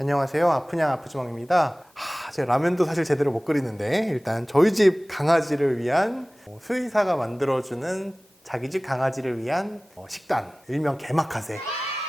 안녕하세요. 아프냐 아프지망입니다. 하, 제가 라면도 사실 제대로 못 끓이는데 일단 저희 집 강아지를 위한 어, 수의사가 만들어주는 자기 집 강아지를 위한 어, 식단 일명 개마카세.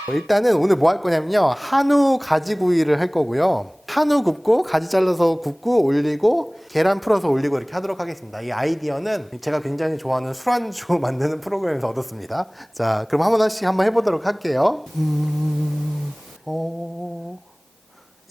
어, 일단은 오늘 뭐 할 거냐면요 한우 가지구이를 할 거고요 한우 굽고 가지 잘라서 굽고 올리고 계란 풀어서 올리고 이렇게 하도록 하겠습니다 이 아이디어는 제가 굉장히 좋아하는 술안주 만드는 프로그램에서 얻었습니다 자 그럼 한 번씩 한번 해보도록 할게요 음... 어...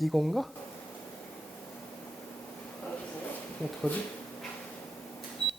이건가? 어떡하지?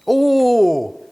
오!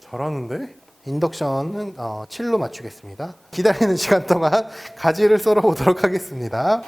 잘하는데? 인덕션은 어, 7로 맞추겠습니다. 기다리는 시간 동안 가지를 썰어 보도록 하겠습니다.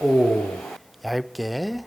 오, 얇게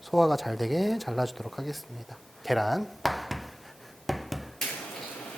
소화가 잘 되게 잘라주도록 하겠습니다. 계란.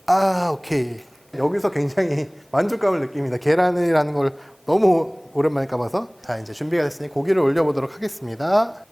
아, 오케이. 여기서 굉장히 만족감을 느낍니다. 계란이라는 걸 너무 오랜만에 까봐서. 자, 이제 준비가 됐으니 고기를 올려보도록 하겠습니다.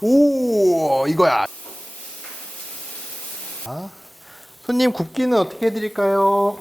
오, 이거야. 아, 손님 굽기는 어떻게 해드릴까요?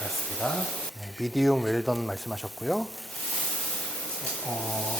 알았습니다. 네, 미디움 웰던 말씀하셨고요. 어,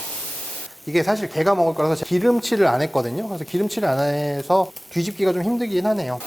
이게 사실 개가 먹을 거라서 기름칠을 안 했거든요. 그래서 기름칠을 안 해서 뒤집기가 좀 힘들긴 하네요.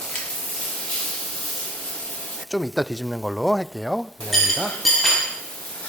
좀 이따 뒤집는 걸로 할게요. 미안합니다.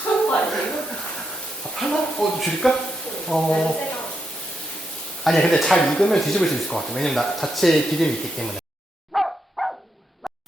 한거 아니에요? 아, 하나? 어, 좀 줄일까? 어, 아니야, 근데 잘 익으면 뒤집을 수 있을 것 같아. 왜냐면 나 자체에 기름이 있기 때문에.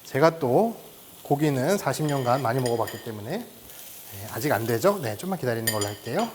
제가 또 고기는 40년간 많이 먹어봤기 때문에 네, 아직 안 되죠? 네, 좀만 기다리는 걸로 할게요.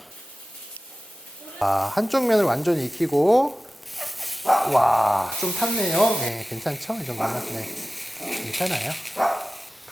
아, 한쪽 면을 완전히 익히고 와, 좀 탔네요. 네, 괜찮죠? 이 정도면 네, 괜찮아요.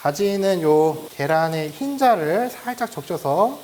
가지는 요 계란의 흰자를 살짝 적셔서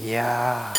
이야.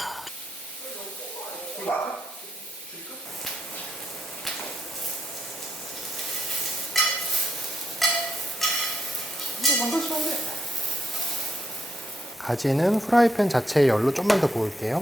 가지는 프라이팬 자체의 열로 좀만 더 구울게요.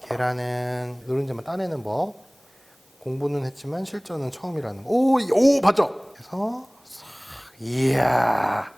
계란은 누른지만 따내는 법. 공부는 했지만 실전은 처음이라는 거. 오, 이- 오, 봤죠? 그래서 싹, 이야.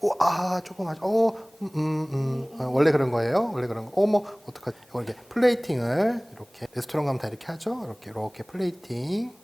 오, 아, 조금 하죠. 오, 음, 음, 음. 아, 원래 그런 거예요? 원래 그런 거. 어머, 어떡하지? 이거 이렇게 플레이팅을 이렇게 레스토랑 가면 다 이렇게 하죠? 이렇게, 이렇게 플레이팅.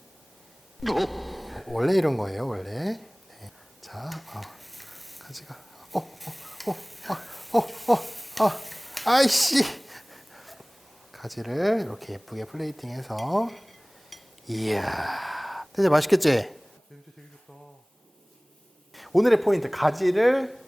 원래 이런 거예요, 원래. 네. 자, 어, 가지가. 어, 어, 어, 어, 어, 어, 어, 아이씨. 가지를 이렇게 예쁘게 플레이팅해서. 이야. 되게 맛있겠지? 오늘의 포인트 가지를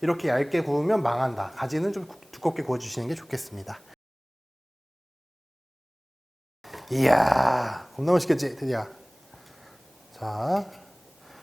이렇게 얇게 구우면 망한다. 가지는 좀 구- 두껍게 구워주시는 게 좋겠습니다. 이야, 겁나 맛있겠지, 드디어. 자,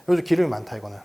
요즘 기름이 많다 이거는.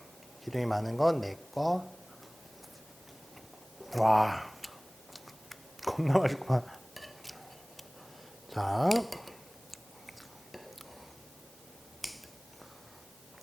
기름이 많은 건 내 거. 와, 겁나 맛있구만. 자,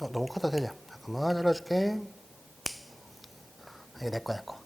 어, 너무 커다 되냐? 잠깐만 잘라줄게. 아, 이거 내 거야, 내 거.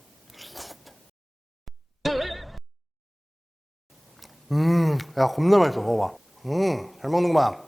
음, 야 겁나 맛있어. 먹어봐. 음, 잘 먹는구만.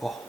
어.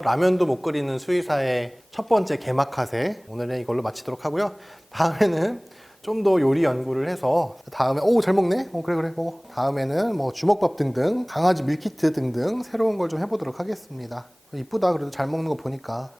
라면도 못 끓이는 수의사의 첫 번째 개막카세 오늘은 이걸로 마치도록 하고요. 다음에는 좀 더 요리 연구를 해서 다음에 오 잘 먹네. 오 그래 그래 먹어. 다음에는 뭐 주먹밥 등등 강아지 밀키트 등등 새로운 걸 좀 해보도록 하겠습니다. 이쁘다 그래도 잘 먹는 거 보니까